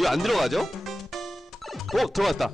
이거 안 들어가죠? 어 들어갔다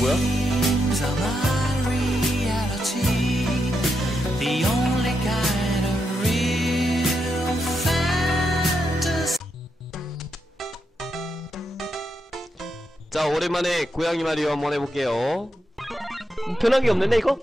뭐야? 자 오랜만에 고양이 마리오 한번 해볼게요 음, 변한 게 없는데 이거?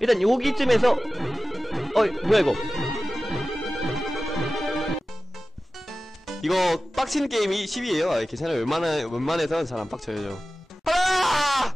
일단 여기쯤에서 어 뭐야 이거 이거 빡치는 게임이 10이에요 아, 괜찮아요 웬만한, 웬만해서는 잘 안 빡쳐요 저 아!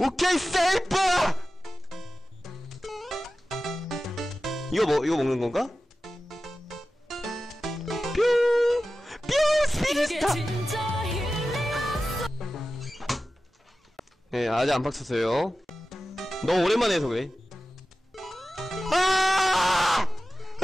오케이 세이프 이거 뭐 이거 먹는 건가? 뿅! 뿅! 스피드스타! 네, 아직 안 빡쳤어요. 너무 오랜만에 해서 그래. 아!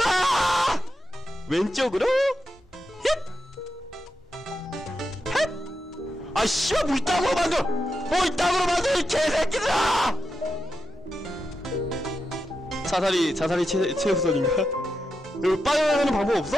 아! 왼쪽으로? 아, 씨발, 뭐 이따구로 만들어! 뭐 이따구로 만들어, 이 개새끼들아! 자살이, 자살이 최, 최우선인가? 이거 빠져나가는 방법 없어?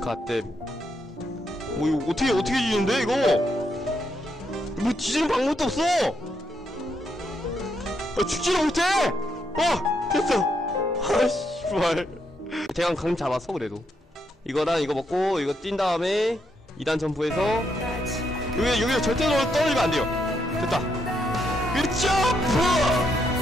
갓댐. 뭐, 이거 어떻게, 어떻게 지는데, 이거? 뭐 뒤지는 방법도 없어! 아, 죽지를 못해! 어! 됐어! 아, 씨발. 대강 감 잡았어, 그래도. 이거랑 이거 먹고, 이거 뛴 다음에, 2단 점프해서, 여기, 여기 절대 떨- 떨어지면 안 돼요. 됐다. 으, 점프!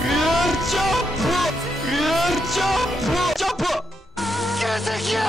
으, 점프! 으, 점프! 점프! 개새끼야!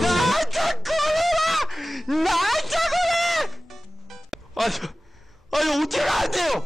나 자꾸 해라! 나 자꾸 해! 아니, 아니, 어떻게 안 돼요?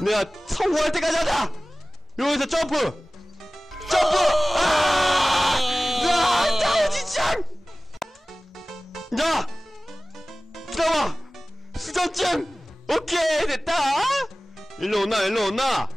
내가 성공할 때까지 하자! 여기서 점프! 점프! 아! 야, 나 진짜! 야! 기다려! 수전증! 오케이, 됐다! 일로 온나, 일로 온나!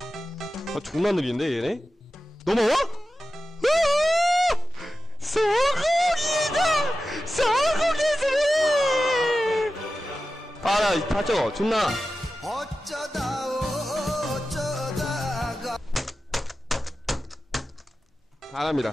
아, 존나 느린데, 얘네? 넘어와? 으아! 성공이다! 성공이지! 봐라, 봤죠? 존나. 어쩌다 다음이다.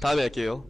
다음에 할게요.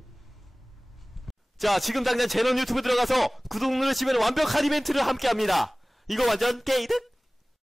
자, 지금 당장 제넌 유튜브 들어가서 구독 누르시면 완벽한 이벤트를 함께 합니다. 이거 완전 게이득?